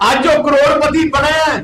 ਅੱਜ ਉਹ ਕਰੋੜਪਤੀ ਬਣਿਆ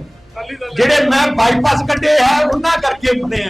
ਜਿਹੜੇ ਮੈਂ ਬਾਈਪਾਸ ਕੱਢੇ ਹੈ ਉਹਨਾਂ ਕਰਕੇ ਬਣੇ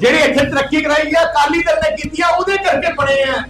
ਜਿਹੜੇ ਇੱਥੇ ਤਰੱਕੀ ਕਰਾਈ ਆ, ਅਕਾਲੀ ਦਲ ਨੇ ਕੀਤੀ ਆ, ਉਹਦੇ ਕਰਕੇ ਬਣੇ ਆ।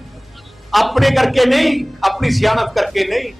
ਆਪਣੇ ਕਰਕੇ ਨਹੀਂ, ਆਪਣੀ ਸਿਆਣਪ ਕਰਕੇ ਨਹੀਂ।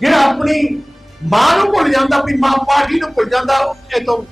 ਜਿਹੜਾ ਆਪਣੀ ਮਾਂ ਨੂੰ ਭੁੱਲ ਜਾਂਦਾ, ਆਪਣੀ ਮਾਂ ਪਾਰਟੀ ਨੂੰ ਭੁੱਲ ਜਾਂਦਾ, ਇਹ ਤੋਂ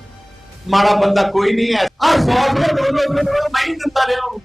ਮਾੜਾ ਬੰਦਾ ਕੋਈ ਨਹੀਂ ਹੈ। ਆ 100 ਰੁਪਏ ਮੈਂ ਹੀ ਦਿੰਦਾ ਰਿਹਾ ਹਾਂ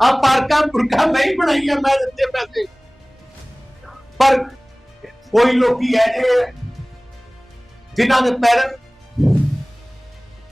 ਆ ਪਾਰਕਾਂ ਪੁਰਖਾਂ ਮੈਂ ਬਣਾਈਆਂ, ਮੈਂ ਦਿੱਤੇ ਪੈਸੇ। ਪਰ ਕੋਈ ਲੋਕੀ ਐ ਜੇ ਜਿਨ੍ਹਾਂ ਦੇ ਪੈਰ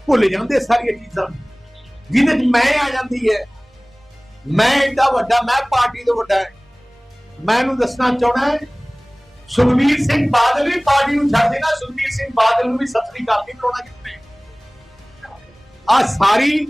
ਭੁੱਲ ਜਾਂਦੇ ਸਾਰੀਆਂ ਚੀਜ਼ਾਂ। ਜਿਹਦੇ ਚ ਮੈਂ ਆ ਜਾਂਦੀ ਹੈ। ਮੈਂ ਏਡਾ ਵੱਡਾ, ਮੈਂ ਪਾਰਟੀ ਤੋਂ ਵੱਡਾ ਹੈ। ਮੈਂ ਇਹਨੂੰ ਦੱਸਣਾ ਚਾਹਣਾ ਹੈ, ਸੁਖਬੀਰ ਸਿੰਘ ਬਾਦਲ ਵੀ ਪਾਰਟੀ ਨੂੰ ਛੱਡ ਦੇਣਾ, ਸੁਖਬੀਰ ਸਿੰਘ ਬਾਦਲ ਨੂੰ ਵੀ ਸਤਰੀ ਕਾਲ ਨਹੀਂ ਕਰਾਉਣਾ ਕਿਤੇ ਆ ਸਾਰੀ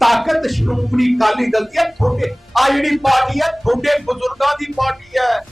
ਤਾਕਤ ਸ਼੍ਰੋਮਣੀ ਅਕਾਲੀ ਦਲ ਦੀ ਹੈ, ਤੁਹਾਡੇ ਆ ਜਿਹੜੀ ਪਾਰਟੀ ਹੈ, ਤੁਹਾਡੇ ਬਜ਼ੁਰਗਾਂ ਦੀ ਪਾਰਟੀ ਹੈ।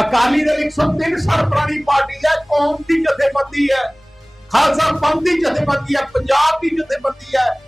ਅਕਾਲੀ ਦਲ 103 ਸਾਲ ਪੁਰਾਣੀ ਪਾਰਟੀ ਹੈ, ਕੌਮ ਦੀ ਜਥੇਬੰਦੀ ਹੈ। ਖਾਲਸਾ ਪੰਥ ਦੀ ਜਥੇਬੰਦੀ ਹੈ, ਪੰਜਾਬ ਦੀ ਜਥੇਬੰਦੀ ਹੈ।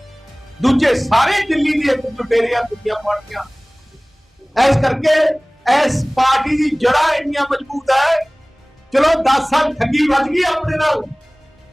ਦੂਜੇ ਸਾਰੇ ਦਿੱਲੀ ਦੀ ਇੱਕ ਲੁਟੇਰੀਆਂ ਦੁਨੀਆ ਪਾਰਟੀਆਂ। ਇਸ ਕਰਕੇ ਇਸ ਪਾਰਟੀ ਦੀ ਜੜਾ ਇੰਨੀਆਂ ਮਜ਼ਬੂਤ ਹੈ। ਚਲੋ 10 ਸਾਲ ਠੱਗੀ ਵੱਜ ਗਈ ਆਪਣੇ ਨਾਲ।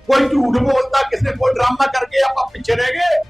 ਕੋਈ ਝੂਠ ਬੋਲਦਾ, ਕਿਸੇ ਕੋਈ ਡਰਾਮਾ ਕਰਕੇ ਆਪਾਂ ਪਿੱਛੇ ਰਹਿ ਗਏ।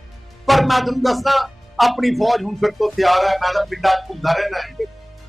ਪਰ ਮੈਂ ਤੁਹਾਨੂੰ ਦੱਸਣਾ ਆਪਣੀ ਫੌਜ ਹੁਣ ਫਿਰ ਤੋਂ ਤਿਆਰ ਹੈ। ਮੈਂ ਤਾਂ ਪਿੰਡਾਂ 'ਚ ਘੁੰਮਦਾ ਰਹਿਣਾ ਹੈ।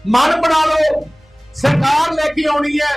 ਮਨ ਬਣਾ ਲਓ। ਸਰਕਾਰ ਲੈ ਕੇ ਆਉਣੀ ਹੈ,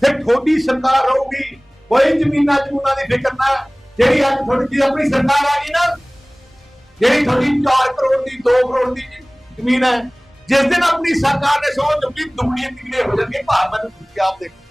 ਫਿਰ ਥੋੜੀ ਸਰਕਾਰ ਰਹੂਗੀ ਕੋਈ ਜ਼ਮੀਨਾਂ ਜਮੂਨਾਂ ਦੀ ਫਿਕਰ ਨਾ, ਜਿਹੜੀ ਅੱਜ ਤੁਹਾਡੀ ਜੀ ਆਪਣੀ ਸਰਕਾਰ ਆ ਗਈ ਨਾ, ਜਿਹੜੀ ਤੁਹਾਡੀ 4 ਕਰੋੜ ਦੀ 2 ਕਰੋੜ ਦੀ ਜ਼ਮੀਨ ਹੈ, ਜਿਸ ਦਿਨ ਆਪਣੀ ਸਰਕਾਰ ਨੇ ਸੋਚ ਚੁੱਕੀ ਦੁਨੀਆ ਕਿੰਨੇ ਹੋ ਜਾਣਗੇ ਭਾਰਤ ਨੂੰ ਤੁਸੀਂ ਆਪ ਦੇਖੋ।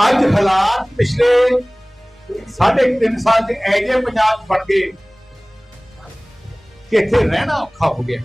ਅੱਜ ਹਾਲਾਤ ਪਿਛਲੇ ਸਾਢੇ ਕੁ ਤਿੰਨ ਸਾਲ ਦੇ ਐਜੇ ਪੰਜਾਬ ਬਣ ਗਏ, ਕਿ ਇੱਥੇ ਰਹਿਣਾ ਔਖਾ ਹੋ ਗਿਆ।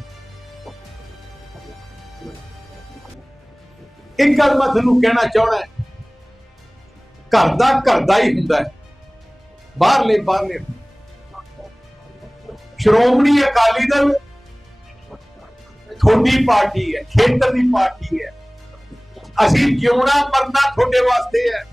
ਇੱਕ ਗੱਲ ਮੈਂ ਤੁਹਾਨੂੰ ਕਹਿਣਾ ਚਾਹਣਾ ਘਰ ਦਾ ਘਰ ਦਾ ਹੀ ਹੁੰਦਾ ਹੈ। ਬਾਹਰਲੇ ਬਾਹਰਲੇ ਸ਼੍ਰੋਮਣੀ ਅਕਾਲੀ ਦਲ ਤੁਹਾਡੀ ਪਾਰਟੀ ਹੈ, ਖੇਤਰ ਦੀ ਪਾਰਟੀ ਹੈ। ਅਸੀਂ ਜਿਉਣਾ ਮਰਨਾ ਤੁਹਾਡੇ ਵਾਸਤੇ ਹੈ।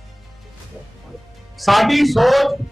ਸਾਡੀ ਸੋਚ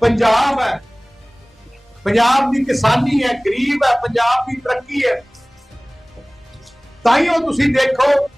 ਪੰਜਾਬ ਹੈ। ਪੰਜਾਬ ਦੀ ਕਿਸਾਨੀ ਹੈ, ਗਰੀਬ ਹੈ, ਪੰਜਾਬ ਦੀ ਤਰੱਕੀ ਹੈ। ਤਾਂ ਉਹ ਤੁਸੀਂ ਦੇਖੋ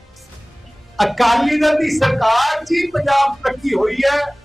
ਅਕਾਲੀ ਦਲ ਦੀ ਸਰਕਾਰ 'ਚ ਹੀ ਪੰਜਾਬ ਤਰੱਕੀ ਹੋਈ ਹੈ।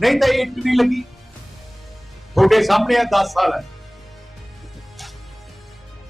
ਨਹੀਂ ਤਾਂ ਇਹ ਨਹੀਂ ਲੱਗੀ। ਤੁਹਾਡੇ ਸਾਹਮਣੇ ਆ 10 ਸਾਲ ਹੈ।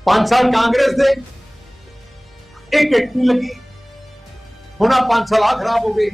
5 ਸਾਲ ਕਾਂਗਰਸ ਦੇ, ਇੱਕ ਇੱਟ ਨਹੀਂ ਲੱਗੀ। ਹੁਣ ਆ 5 ਸਾਲ ਆ ਖਰਾਬ ਹੋ ਗਏ।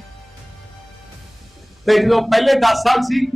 ਤੇ ਜਦੋਂ ਪਹਿਲੇ 10 ਸਾਲ ਸੀ,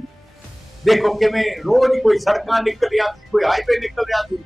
ਦੇਖੋ ਕਿਵੇਂ ਰੋਜ਼ ਕੋਈ ਸੜਕਾਂ ਨਿਕਲ ਰਹੀਆਂ ਸੀ, ਕੋਈ ਹਾਈਵੇ ਨਿਕਲ ਰਿਹਾ ਸੀ।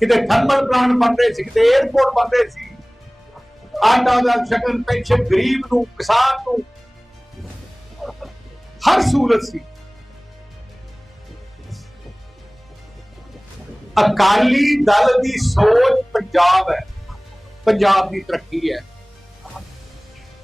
ਕਿਤੇ ਥਰਮਲ ਪਲਾਂਟ ਬਣ ਰਹੇ ਸੀ, ਕਿਤੇ 에어ਪੋਰਟ ਬਣ ਰਹੇ ਸੀ। ਆਟਾ ਦਾ ਸ਼ਕਲ ਪੈਨਸ਼ਨ ਗਰੀਬ ਨੂੰ, ਕਿਸਾਨ ਨੂੰ। ਹਰ ਸਹੂਲਤ ਸੀ। ਅਕਾਲੀ ਦਲ ਦੀ ਸੋਚ ਪੰਜਾਬ ਹੈ। ਪੰਜਾਬ ਦੀ ਤਰੱਕੀ ਹੈ।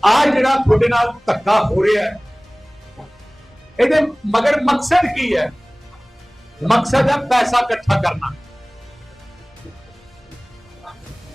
ਆ ਜਿਹੜਾ ਤੁਹਾਡੇ ਨਾਲ ਧੱਕਾ ਹੋ ਰਿਹਾ ਹੈ, ਇਹਦੇ ਮਗਰ ਮਕਸਦ ਕੀ ਹੈ? ਮਕਸਦ ਹੈ ਪੈਸਾ ਇਕੱਠਾ ਕਰਨਾ।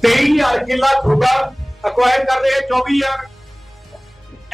23000 ਕਿੱਲਾ ਤੁਹਾਡਾ ਅਕਵਾਇਰ ਕਰ ਰਹੇ 24000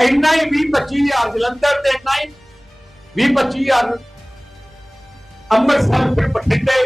ਇੰਨਾ ਹੀ 20 25000 ਜਲੰਧਰ ਤੇ ਇੰਨਾ ਹੀ 20 25000 ਅੰਮ੍ਰਿਤਸਰ ਫਿਰ ਬਠਿੰਡੇ।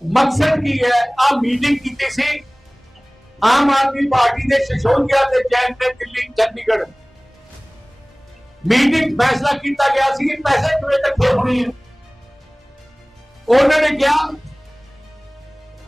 ਮਕਸਦ ਕੀ ਹੈ? ਆ ਮੀਟਿੰਗ ਕੀਤੀ ਸੀ। ਆਮ ਆਦਮੀ ਪਾਰਟੀ ਦੇ ਸ਼ਸ਼ੋਕਿਆ ਤੇ ਜੈਨ ਨੇ ਦਿੱਲੀ, ਚੰਡੀਗੜ੍ਹ। ਮੀਟਿੰਗ ਫੈਸਲਾ ਕੀਤਾ ਗਿਆ ਸੀ ਕਿ ਪੈਸੇ ਕਿਵੇਂ ਇਕੱਠੇ ਹੋਣੇ ਹੈ ਉਹਨਾਂ ਨੇ ਕਿਹਾ,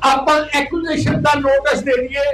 ਆਪਾਂ ਐਕੂਜੇਸ਼ਨ ਦਾ ਨੋਟਿਸ ਦੇ ਦਈਏ।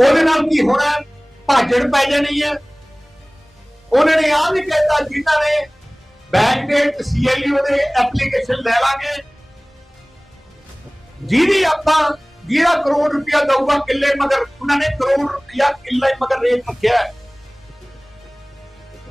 ਉਹਦੇ ਨਾਲ ਕੀ ਹੋਣਾ? ਹੈ? ਭਾਜੜ ਪੈ ਜਾਣੀ ਹੈ। ਉਹਨਾਂ ਨੇ ਆਹ ਵੀ ਕਹਿਤਾ, ਜਿਨ੍ਹਾਂ ਨੇ ਬੈਂਕ ਸੀਐਲਯੂ ਦੇ ਐਪਲੀਕੇਸ਼ਨ ਲੈ ਲਾਂਗੇ। ਜਿਹਦੀ ਆਪਾਂ 20 ਕਰੋੜ ਰੁਪਇਆ ਦਊਗਾ ਕਿੱਲੇ ਮਗਰ, ਉਹਨਾਂ ਨੇ ਕਰੋੜ ਰੁਪਇਆ ਕਿੱਲੇ ਮਗਰ ਰੇਟ ਰੱਖਿਆ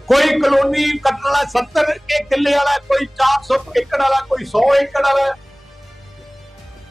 ਕੋਈ ਕਲੋਨੀ ਕੱਟਣ ਵਾਲਾ 70 ਕੇ ਕਿੱਲੇ ਵਾਲਾ, ਕੋਈ 400 ਏਕੜ ਵਾਲਾ, ਕੋਈ 100 ਏਕੜ ਵਾਲਾ।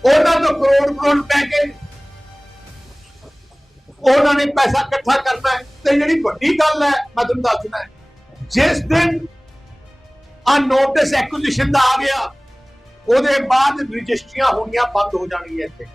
ਉਹਨਾਂ ਤੋਂ ਕਰੋੜ ਕਰੋੜ ਪੈ ਕੇ ਉਹਨਾਂ ਨੇ ਪੈਸਾ ਇਕੱਠਾ ਕਰਨਾ ਹੈ ਤੇ ਜਿਹੜੀ ਵੱਡੀ ਗੱਲ ਹੈ, ਮੈਂ ਤੁਹਾਨੂੰ ਦੱਸਣਾ ਹੈ, ਜਿਸ ਦਿਨ ਆ ਨੋਟਿਸ ਐਕੁਜੀਸ਼ਨ ਦਾ ਆ ਗਿਆ, ਉਹਦੇ ਬਾਅਦ ਰਜਿਸਟਰੀਆਂ ਹੋਣੀਆਂ ਬੰਦ ਹੋ ਜਾਣਗੀਆਂ ਇੱਥੇ।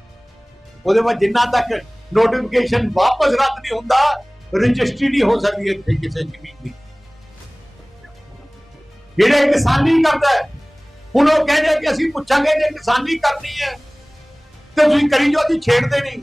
ਉਹਦੇ ਬਾਅਦ ਜਿੰਨਾ ਤੱਕ ਨੋਟੀਫਿਕੇਸ਼ਨ ਵਾਪਸ ਰੱਦ ਨਹੀਂ ਹੁੰਦਾ, ਰਜਿਸਟਰੀ ਨਹੀਂ ਹੋ ਸਕਦੀ ਇੱਥੇ ਕਿਸੇ ਜ਼ਮੀਨ ਦੀ। ਜਿਹੜੇ ਕਿਸਾਨੀ ਕਰਦਾ ਹੁਣ ਉਹ ਕਹਿੰਦੇ ਕਿ ਅਸੀਂ ਪੁੱਛਾਂਗੇ ਜੇ ਕਿਸਾਨੀ ਕਰਨੀ ਹੈ, ਤੇ ਤੁਸੀਂ ਕਰੀ ਜੋ ਅਸੀਂ ਛੇੜਦੇ ਨਹੀਂ।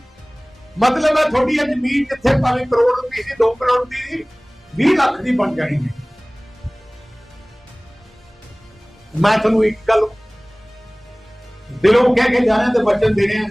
ਮਤਲਬ ਹੈ ਤੁਹਾਡੀ ਇਹ ਜ਼ਮੀਨ ਜਿੱਥੇ ਭਾਵੇਂ ਕਰੋੜ ਰੁਪਏ ਸੀ 2 ਕਰੋੜ ਦੀ ਸੀ 20 ਲੱਖ ਦੀ ਬਣ ਜਾਣੀ ਹੈ। ਮੈਂ ਤੁਹਾਨੂੰ ਇੱਕ ਗੱਲ ਦਿਲੋਂ ਕਹਿ ਕੇ ਜਾਣਾ ਤੇ ਵਚਨ ਦੇ ਰਿਹਾ।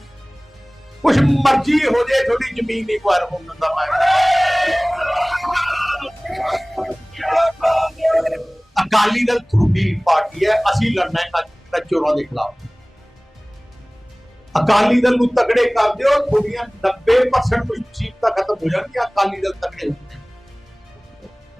ਕੁਛ ਮਰਜ਼ੀ ਹੋ ਜੇ ਤੁਹਾਡੀ ਜ਼ਮੀਨ ਨਹੀਂ ਕੁਆਰ ਹੋਣ ਦਾ ਮੈਂ। ਅਕਾਲੀ ਦਲ ਤੁਹਾਡੀ ਪਾਰਟੀ ਹੈ, ਅਸੀਂ ਲੜਨਾ ਹੈ ਚੋਰਾਂ ਦੇ ਖਿਲਾਫ। ਅਕਾਲੀ ਦਲ ਨੂੰ ਤਗੜੇ ਕਰ ਦਿਓ, ਤੁਹਾਡੀਆਂ 90% ਮੁਸੀਬਤਾਂ ਖਤਮ ਹੋ ਜਾਣਗੀਆਂ, ਅਕਾਲੀ ਦਲ ਤਗੜੇ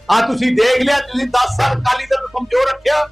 ਆ ਤੁਸੀਂ ਦੇਖ ਲਿਆ, ਤੁਸੀਂ 10 ਸਾਲ ਅਕਾਲੀ ਦਲ ਨੂੰ ਕਮਜ਼ੋਰ ਰੱਖਿਆ,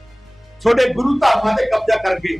ਤੁਹਾਡੇ ਗੁਰੂ ਧਾਮਾਂ ਤੇ ਕਬਜ਼ਾ ਕਰਕੇ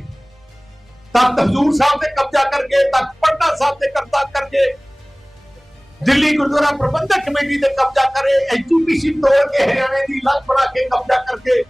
ਤਖਤ ਹਜ਼ੂਰ ਸਾਹਿਬ ਤੇ ਕਬਜ਼ਾ ਕਰਕੇ ਤਖਤ ਪਟਨਾ ਸਾਹਿਬ ਤੇ ਕਬਜ਼ਾ ਕਰਕੇ ਦਿੱਲੀ ਗੁਰਦੁਆਰਾ ਪ੍ਰਬੰਧਕ ਕਮੇਟੀ ਤੇ ਕਬਜ਼ਾ ਕਰੇ ਐਜੀਪੀਸੀ ਤੋੜ ਕੇ ਹਰਿਆਣੇ ਦੀ ਲੱਤ ਬਣਾ ਕੇ ਕਬਜ਼ਾ ਕਰਕੇ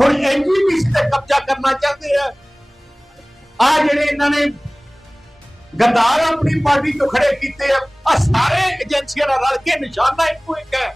ਹੁਣ ਐਜੀਪੀਸੀ ਤੇ ਕਬਜ਼ਾ ਕਰਨਾ ਚਾਹੁੰਦੇ ਆ। ਆ ਜਿਹੜੇ ਇਹਨਾਂ ਨੇ ਗਦਾਰ ਆਪਣੀ ਪਾਰਟੀ ਤੋਂ ਖੜੇ ਕੀਤੇ ਆ। ਆ ਸਾਰੇ ਏਜੰਸੀਆਂ ਨਾਲ ਰਲ ਕੇ ਨਿਸ਼ਾਨਾ ਇੱਕੋ ਇੱਕ ਹੈ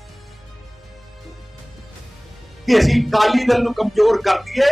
ਕਿ ਅਸੀਂ ਕਾਲੀ ਦਲ ਨੂੰ ਕਮਜ਼ੋਰ ਕਰ ਦਈਏ,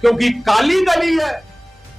ਕਿਉਂਕਿ ਕਾਲੀ ਦਲ ਹੀ ਹੈ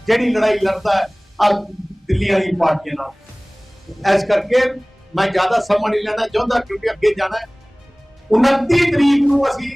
ਜਿਹੜੀ ਲੜਾਈ ਲੜਦਾ ਹੈ ਆ ਦਿੱਲੀ ਵਾਲੀ ਪਾਰਟੀਆਂ ਨਾਲ। ਇਸ ਕਰਕੇ ਮੈਂ ਜ਼ਿਆਦਾ ਸਮਾਂ ਨਹੀਂ ਲੈਣਾ ਚਾਹੁੰਦਾ, ਕਿਉਂਕਿ ਅੱਗੇ ਜਾਣਾ ਹੈ। 29 ਤਰੀਕ ਨੂੰ ਅਸੀਂ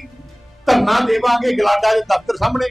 ਧਰਨਾ ਦੇਵਾਂਗੇ ਗਲਾਡਾ ਦੇ ਦਫ਼ਤਰ ਸਾਹਮਣੇ।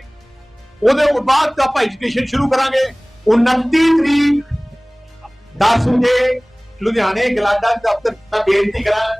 ਉਹਦੇ ਬਾਅਦ ਆਪਾਂ ਐਜੂਕੇਸ਼ਨ ਸ਼ੁਰੂ ਕਰਾਂਗੇ। 29 ਤਰੀਕ 10 ਵਜੇ ਲੁਧਿਆਣੇ ਗਲਾਡਾ ਦਫ਼ਤਰ ਮੈਂ ਬੇਨਤੀ ਕਰਾਂ,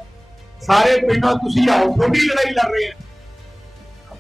ਸਾਰੇ ਪਿੰਡਾਂ ਤੁਸੀਂ ਆਓ, ਤੁਹਾਡੀ ਲੜਾਈ ਲੜ ਰਹੇ ਹਾਂ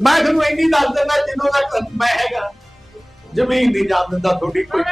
ਮੈਂ ਤੁਹਾਨੂੰ ਇੰਨੀ ਦੱਸ ਦਿੰਦਾ ਜਿੰਨੋਂ ਤੱਕ ਮੈਂ ਹੈਗਾ, ਜ਼ਮੀਨ ਦੀ ਜਾਨ ਦਿੰਦਾ ਤੁਹਾਡੀ ਕੋਈ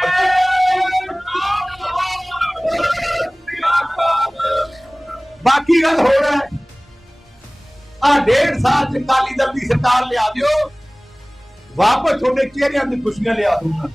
ਬਾਕੀ ਗੱਲ ਹੋਰ ਹੈ ਆ ਡੇਢ ਸਾਲ ਚ ਕਾਲੀ ਦਲ ਦੀ ਸਰਕਾਰ ਲਿਆ ਦਿਓ, ਵਾਪਸ ਤੁਹਾਡੇ ਚਿਹਰਿਆਂ ਦੀ ਖੁਸ਼ੀਆਂ ਲਿਆ ਦੂੰਗਾ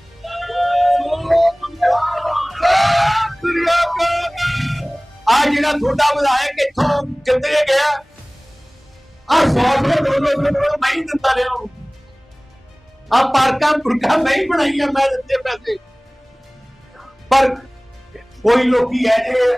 ਆ ਜਿਹੜਾ ਤੁਹਾਡਾ ਵਿਧਾਇਕ ਇੱਥੋਂ ਜਿੱਤੇ ਗਿਆ? ਆ 100 ਰੁਪਏ 200 ਮੈਂ ਹੀ ਦਿੰਦਾ ਰਿਹਾ ਉਹਨੂੰ। ਆ ਪਾਰਕਾਂ ਪੁਰਖਾਂ ਮੈਂ ਹੀ ਬਣਾਈਆਂ, ਮੈਂ ਦਿੱਤੇ ਪੈਸੇ। ਪਰ ਕੋਈ ਲੋਕੀ ਐ ਜੇ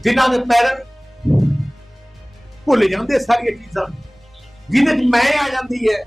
ਜਿਨ੍ਹਾਂ ਦੇ ਪੈਰ ਭੁੱਲ ਜਾਂਦੇ ਸਾਰੀਆਂ ਚੀਜ਼ਾਂ। ਜਿਹਦੇ ਚ ਮੈਂ ਆ ਜਾਂਦੀ ਹੈ।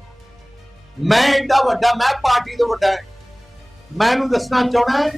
ਮੈਂ ਏਡਾ ਵੱਡਾ, ਮੈਂ ਪਾਰਟੀ ਤੋਂ ਵੱਡਾ ਮੈਂ ਇਹਨੂੰ ਦੱਸਣਾ ਚਾਹਣਾ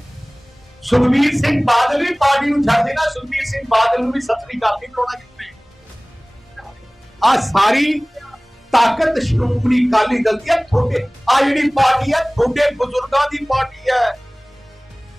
ਹੈ ਸੁਖਬੀਰ ਸਿੰਘ ਬਾਦਲ ਵੀ ਪਾਰਟੀ ਨੂੰ ਛੱਡ ਦੇਣਾ, ਸੁਖਬੀਰ ਸਿੰਘ ਬਾਦਲ ਨੂੰ ਵੀ ਸਤਰੀ ਕਾਲ ਬੁਲਾਉਣਾ ਕਿਤੇ ਆ ਸਾਰੀ ਤਾਕਤ ਸ਼੍ਰੋਮਣੀ ਅਕਾਲੀ ਦਲ ਦੀ ਹੈ ਤੁਹਾਡੇ ਆ ਜਿਹੜੀ ਪਾਰਟੀ ਹੈ ਤੁਹਾਡੇ ਬਜ਼ੁਰਗਾਂ ਦੀ ਪਾਰਟੀ ਹੈ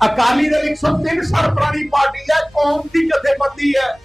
ਅਕਾਲੀ ਦਲ 103 ਸਾਲ ਪੁਰਾਣੀ ਪਾਰਟੀ ਹੈ ਕੌਮ ਦੀ ਜਥੇਬੰਦੀ ਹੈ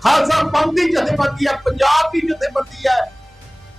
ਖਾਲਸਾ ਪੰਥ ਦੀ ਜਥੇਬੰਦੀ ਹੈ ਪੰਜਾਬ ਦੀ ਜਥੇਬੰਦੀ ਹੈ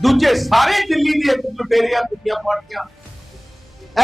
ਦੂਜੇ ਸਾਰੇ ਦਿੱਲੀ ਦੇ ਆ ਦੂਜੀਆਂ ਪਾਰਟੀਆਂ।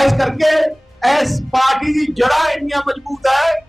ਇਸ ਕਰਕੇ ਇਸ ਪਾਰਟੀ ਦੀ ਜੜਾ ਇੰਨੀਆਂ ਮਜ਼ਬੂਤ ਹੈ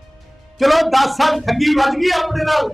ਚਲੋ 10 ਸਾਲ ਠੱਗੀ ਵੱਜ ਗਈ ਆਪਣੇ ਨਾਲ।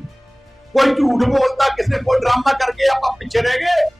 ਕੋਈ ਝੂਠ ਬੋਲਦਾ, ਕਿਸੇ ਕੋਈ ਡਰਾਮਾ ਕਰਕੇ ਆਪਾਂ ਪਿੱਛੇ ਰਹਿ ਗਏ।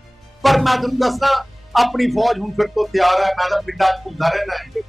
ਪਰ ਮੈਂ ਤੁਹਾਨੂੰ ਦੱਸਣਾ ਆਪਣੀ ਫੌਜ ਹੁਣ ਫਿਰ ਤੋਂ ਤਿਆਰ ਹੈ ਮੈਂ ਤਾਂ ਪਿੰਡਾਂ 'ਚ ਘੁੰਮਦਾ ਰਹਿਣਾ ਹੈ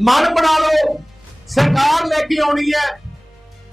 ਮਨ ਬਣਾ ਲਓ, ਸਰਕਾਰ ਲੈ ਕੇ ਆਉਣੀ ਹੈ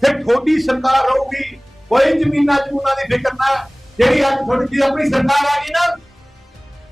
ਫਿਰ ਥੋੜੀ ਸਰਕਾਰ ਰਹੂਗੀ। ਕੋਈ ਜ਼ਮੀਨਾਂ ਜਮੂਨਾਂ ਦੀ ਫਿਕਰ ਨਾ। ਜਿਹੜੀ ਅੱਜ ਤੁਹਾਡੀ ਜੀ ਆਪਣੀ ਸਰਕਾਰ ਆ ਗਈ ਨਾ,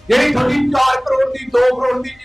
ਜਿਹੜੀ ਤੁਹਾਡੀ 4 ਕਰੋੜ ਦੀ 2 ਕਰੋੜ ਦੀ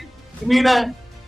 ਜ਼ਮੀਨ ਹੈ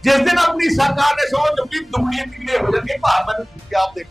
ਜਿਸ ਦਿਨ ਆਪਣੀ ਸਰਕਾਰ ਨੇ ਸੋਚ ਚੁੱਕੀ ਦੁਨੀਆ ਕਿੰਨੇ ਹੋ ਜਾਣਗੇ ਭਾਰ ਮੈਨੂੰ ਤੁਸੀਂ ਆਪ ਦੇਖੋ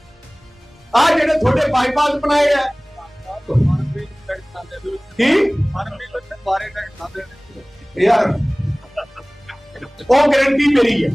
ਆ ਜਿਹੜੇ ਤੁਹਾਡੇ ਬਾਈਪਾਸ ਬਣਾਏ ਆ ਕੀ ਯਾਰ ਉਹ ਗਾਰੰਟੀ ਮੇਰੀ ਹੈ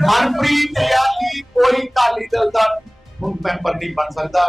ਮਨਪ੍ਰੀਤ ਯਾਲੀ ਕੋਈ ਕਾਲੀ ਦਲ ਦਾ ਹੁਣ ਮੈਂਬਰ ਨਹੀਂ ਬਣ ਸਕਦਾ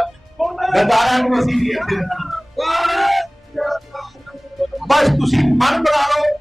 ਗਦਾਰਾਂ ਨੂੰ ਅਸੀਂ ਨਹੀਂ ਇੱਥੇ ਰੱਖਣਾ। ਬਸ ਤੁਸੀਂ ਮਨ ਬਣਾ ਲਓ।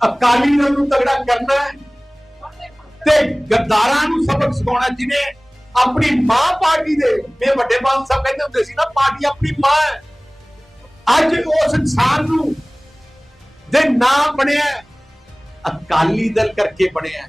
ਅਕਾਲੀ ਦਲ ਨੂੰ ਤਗੜਾ ਕਰਨਾ ਹੈ ਤੇ ਗਦਾਰਾਂ ਨੂੰ ਸਬਕ ਸਿਖਾਉਣਾ ਜਿਹਨੇ ਆਪਣੀ ਮਾਂ ਪਾਰਟੀ ਦੇ ਮੇਰੇ ਵੱਡੇ ਬਾਲ ਸਾਹਿਬ ਕਹਿੰਦੇ ਹੁੰਦੇ ਸੀ ਨਾ ਪਾਰਟੀ ਆਪਣੀ ਮਾਂ ਹੈ। ਅੱਜ ਉਸ ਇਨਸਾਨ ਨੂੰ ਦੇ ਨਾਮ ਬਣਿਆ ਹੈ, ਅਕਾਲੀ ਦਲ ਕਰਕੇ ਬਣਿਆ ਹੈ।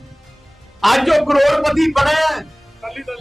ਅੱਜ ਉਹ ਕਰੋੜਪਤੀ ਬਣਿਆ ਹੈ।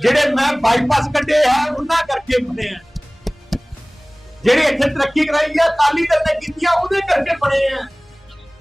ਜਿਹੜੇ ਮੈਂ ਬਾਈਪਾਸ ਕੱਢੇ ਆ ਉਹਨਾਂ ਕਰਕੇ ਬਣੇ ਆ ਜਿਹੜੇ ਇੱਥੇ ਤਰੱਕੀ ਕਰਾਈ ਆ, ਅਕਾਲੀ ਦਲ ਨੇ ਕੀਤੀਆਂ, ਉਹਦੇ ਕਰਕੇ ਬਣੇ ਆ।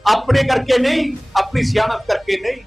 ਆਪਣੇ ਕਰਕੇ ਨਹੀਂ, ਆਪਣੀ ਸਿਆਣਪ ਕਰਕੇ ਨਹੀਂ।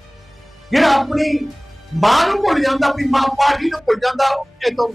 ਜਿਹੜਾ ਆਪਣੀ ਮਾਂ ਨੂੰ ਭੁੱਲ ਜਾਂਦਾ, ਆਪਣੀ ਮਾਂ ਪਾਰਟੀ ਨੂੰ ਭੁੱਲ ਜਾਂਦਾ, ਇਹ ਤੋਂ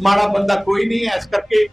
ਮਾੜਾ ਬੰਦਾ ਕੋਈ ਨਹੀਂ ਹੈ। ਇਸ ਕਰਕੇ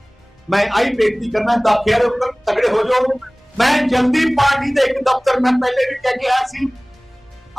ਮੈਂ ਆਈ ਬੇਨਤੀ ਕਰਨਾ, ਦਾਖਿਆ ਦੇ ਉੱਪਰ ਤਗੜੇ ਹੋ ਜਾਓ। ਮੈਂ ਜਲਦੀ ਪਾਰਟੀ ਦੇ ਇੱਕ ਦਫ਼ਤਰ, ਮੈਂ ਪਹਿਲੇ ਵੀ ਕਹਿ ਕੇ ਆਇਆ ਸੀ,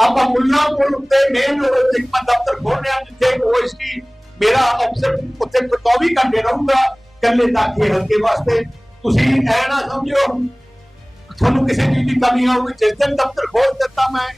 ਆਪਾਂ ਮੁੱਲਾ ਪੁਲ ਉੱਤੇ ਮੇਨ ਰੋਡ ਤੇ ਇੱਕ ਮੈਂ ਦਫ਼ਤਰ ਖੋਲ੍ਹਿਆ ਜਿੱਥੇ ਓਐਸਟੀ ਮੇਰਾ ਅਫਸਰ ਉੱਥੇ 24 ਘੰਟੇ ਰਹੂਗਾ। ਕੱਲੇ ਦਾਖੇ ਹਲਕੇ ਵਾਸਤੇ, ਤੁਸੀਂ ਐ ਨਾ ਸਮਝੋ ਤੁਹਾਨੂੰ ਕਿਸੇ ਚੀਜ਼ ਦੀ ਕਮੀ ਆਊਗੀ ਜਿਸ ਦਿਨ ਦਫ਼ਤਰ ਖੋਲ ਦਿੱਤਾ ਮੈਂ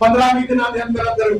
15 20 ਦਿਨਾਂ ਦੇ ਅੰਦਰ ਅੰਦਰ,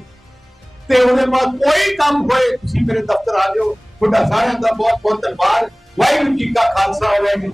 ਤੇ ਉਹਦੇ ਬਾਅਦ ਕੋਈ ਕੰਮ ਹੋਏ, ਤੁਸੀਂ ਮੇਰੇ ਦਫ਼ਤਰ ਆ ਜਾਓ, ਤੁਹਾਡਾ ਸਾਰਿਆਂ ਦਾ ਬਹੁਤ ਬਹੁਤ ਧੰਨਵਾਦ, ਵਾਹਿਗੁਰੂ ਜੀ ਕਾ ਖਾਲਸਾ, ਵਾਹਿਗੁਰੂ